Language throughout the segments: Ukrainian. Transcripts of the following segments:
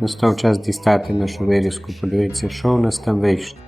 настав час дістати нашу вирізку, подивитися, що у нас там вийшло.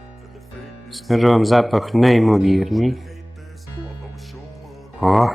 Скажу вам запах неймовірний. О!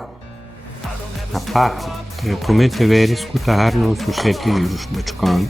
А пахне. Треба помити вирізку та гарно осушити її рушничком.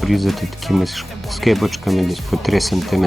Порізати такими ш- скибочками десь по 3 см.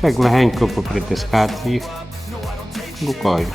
Так легенько попритискати їх рукою.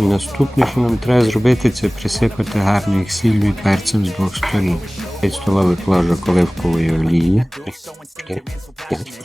Наступне, що нам треба зробити, це присипати гарно їх сіллю перцем з двох сторін. 5 столових ложок оливкової олії,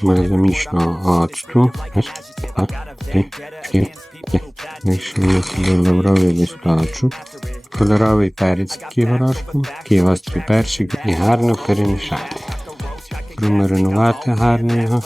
меломічного оцту, Вийшли сюди лавровий листочок, кольоровий перець такий горошком, такий гострий перчик і гарно перемішати. Промаринувати гарно його.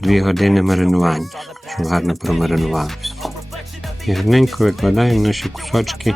Дві години маринування, щоб гарно промаринувалося. І викладаємо наші кусочки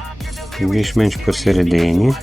більш-менш посередині.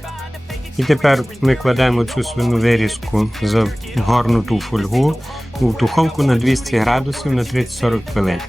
І тепер ми кладемо цю свину вирізку в горнуту фольгу у духовку на 200 градусів на 30-40 хвилин.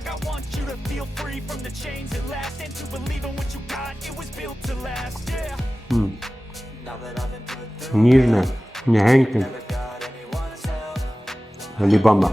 М. Ніжне, м'ягеньке. Алі бомба.